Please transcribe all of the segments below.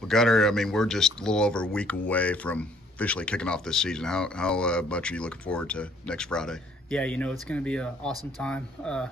Well, Gunnar, I mean, we're just a little over a week away from officially kicking off this season. How, how uh, much are you looking forward to next Friday? Yeah, you know, it's going to be an awesome time. Uh,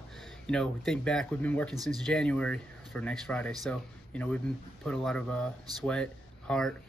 you know, think back, we've been working since January for next Friday. So, you know, we've been put a lot of uh, sweat, heart,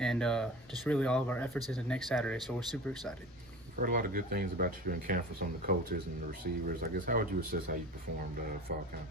and uh, just really all of our efforts into next Saturday. So we're super excited. I've heard a lot of good things about you in camp for some of the coaches and the receivers. I guess how would you assess how you performed uh, fall camp?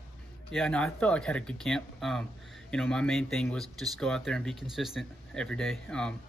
Yeah, no, I felt like I had a good camp. Um, you know, my main thing was just go out there and be consistent every day. Um,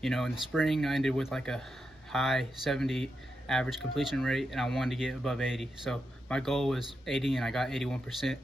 you know, in the spring, I ended with like a high 70 average completion rate, and I wanted to get above 80. So my goal was 80, and I got 81%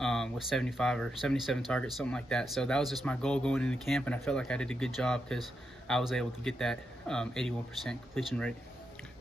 um, with 75 or 77 targets, something like that. So that was just my goal going into camp, and I felt like I did a good job because I was able to get that 81% um, completion rate.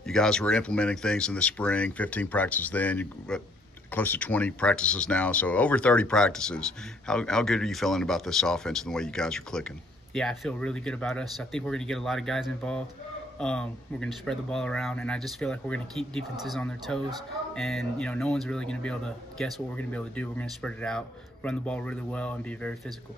You guys were implementing things in the spring, 15 practices then. You, close to 20 practices now, so over 30 practices. How, how good are you feeling about this offense and the way you guys are clicking? Yeah, I feel really good about us. I think we're going to get a lot of guys involved. Um, we're going to spread the ball around, and I just feel like we're going to keep defenses on their toes. And you know, no one's really going to be able to guess what we're going to be able to do. We're going to spread it out, run the ball really well, and be very physical.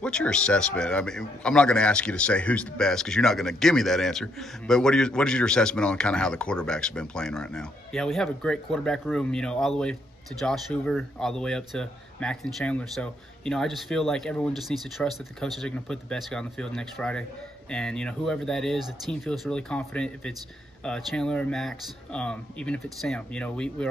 What's your assessment? I mean, I'm not going to ask you to say who's the best because you're not going to give me that answer. Mm-hmm. But what, your, what is your assessment on kind of how the quarterbacks have been playing right now? Yeah, we have a great quarterback room. You know, all the way to Josh Hoover, all the way up to Max and Chandler. So, you know, I just feel like everyone just needs to trust that the coaches are going to put the best guy on the field next Friday. And, you know, whoever that is, the team feels really confident. If it's uh, Chandler or Max, um, even if it's Sam, you know, we, we're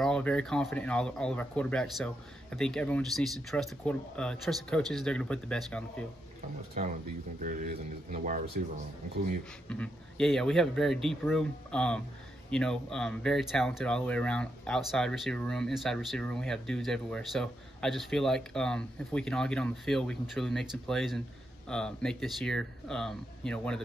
all very confident in all, all of our quarterbacks. So I think everyone just needs to trust the quarter, uh, trust the coaches. They're going to put the best guy on the field. How much talent do you think there is in the, in the wide receiver room, including you? Mm-hmm. Yeah, yeah, we have a very deep room. Um, you know, um, very talented all the way around. Outside receiver room, inside receiver room, we have dudes everywhere. So I just feel like um, if we can all get on the field, we can truly make some plays and uh, make this year, um, you know, one of the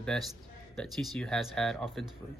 best that TCU has had offensively.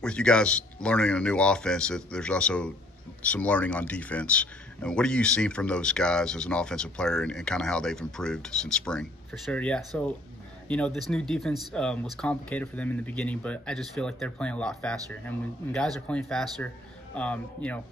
With you guys learning a new offense, there's also some learning on defense. And what are you seeing from those guys as an offensive player and, and kind of how they've improved since spring? For sure, yeah. So, you know, this new defense um, was complicated for them in the beginning, but I just feel like they're playing a lot faster. And when, when guys are playing faster, um, you know,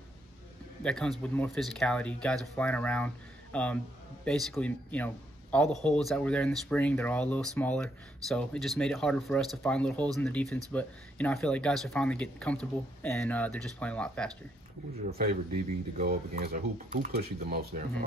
that comes with more physicality. Guys are flying around. Um, basically, you know, all the holes that were there in the spring, they're all a little smaller. So it just made it harder for us to find little holes in the defense. But, you know, I feel like guys are finally getting comfortable and uh, they're just playing a lot faster. Who's your favorite DB to go up against, or who who pushed you the most there mm-hmm.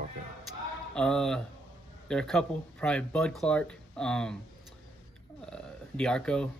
Uh, there are a couple, probably Bud Clark, um, uh, Diarco,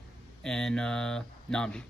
and uh, Nnamdi.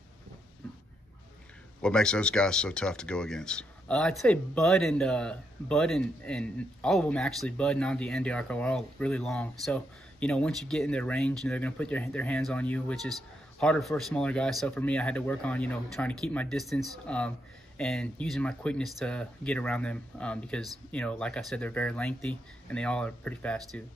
What makes those guys so tough to go against? Uh, I'd say Bud and uh, Bud and, and all of them actually, Bud, Nnamdi, and Diarco are all really long. So you know, once you get in their range, they're going to put their their hands on you, which is harder for a smaller guy. So for me, I had to work on you know trying to keep my distance. Um, and using my quickness to get around them um, because you know like i said they're very lengthy and they all are pretty fast too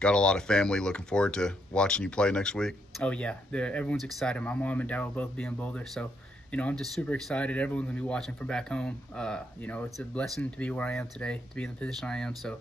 got a lot of family looking forward to watching you play next week oh yeah they're, everyone's excited my mom and dad will both be in boulder so you know i'm just super excited. Everyone's to be watching from back home. Uh, you know it's a blessing to be where i am today to be in the position i am. So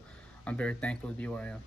i'm very thankful to be where i am